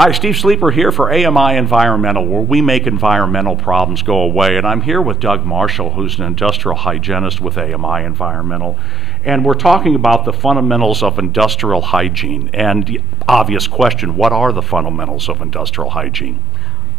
Hi, Steve Sleeper here for AMI Environmental, where we make environmental problems go away. And I'm here with Doug Marshall, who's an industrial hygienist with AMI Environmental. And we're talking about the fundamentals of industrial hygiene. And the obvious question what are the fundamentals of industrial hygiene?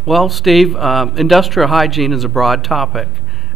Well, Steve, um, industrial hygiene is a broad topic.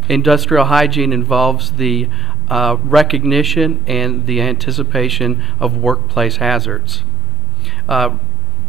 Industrial hygiene involves the uh, recognition and the anticipation of workplace hazards. Uh,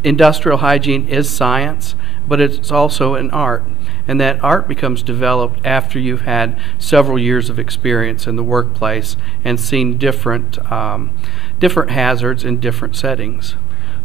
industrial hygiene is science, but it's also an art. And that art becomes developed after you've had several years of experience in the workplace and seen different, um, different hazards in different settings.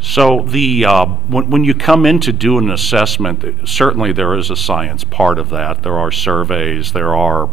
So the uh, when, when you come in to do an assessment, certainly there is a science part of that. There are surveys, there are,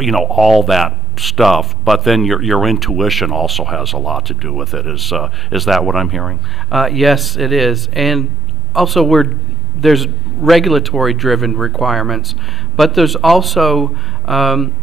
you know, all that stuff, but then your, your intuition also has a lot to do with it. Is, uh, is that what I'm hearing? Uh, yes, it is. And also, we're, there's regulatory driven requirements, but there's also um,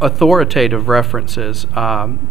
authoritative references. Um,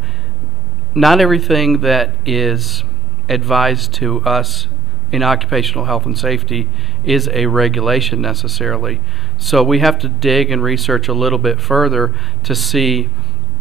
not everything that is advised to us in occupational health and safety is a regulation necessarily. So we have to dig and research a little bit further to see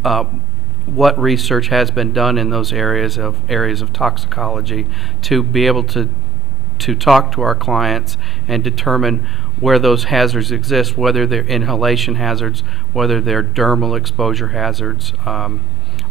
uh, what research has been done in those areas of areas of toxicology to be able to to talk to our clients and determine where those hazards exist, whether they're inhalation hazards, whether they're dermal exposure hazards, um,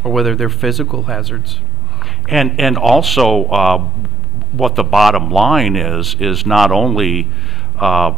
or whether they're physical hazards. And and also, uh, what the bottom line is is not only uh,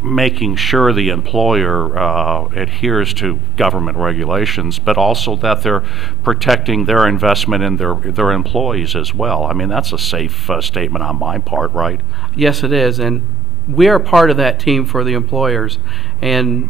making sure the employer uh, adheres to government regulations, but also that they're protecting their investment in their their employees as well. I mean, that's a safe uh, statement on my part, right? Yes, it is, and we are part of that team for the employers, and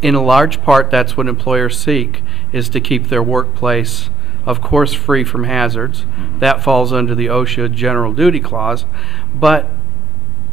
in a large part, that's what employers seek is to keep their workplace. Of course, free from hazards. That falls under the OSHA general duty clause. But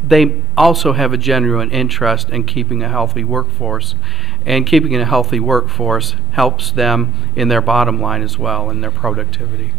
they also have a genuine interest in keeping a healthy workforce. And keeping a healthy workforce helps them in their bottom line as well, in their productivity.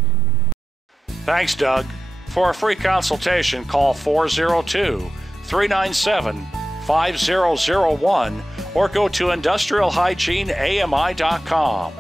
Thanks, Doug. For a free consultation, call 402 397 5001 or go to industrialhygieneami.com.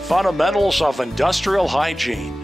Fundamentals of Industrial Hygiene.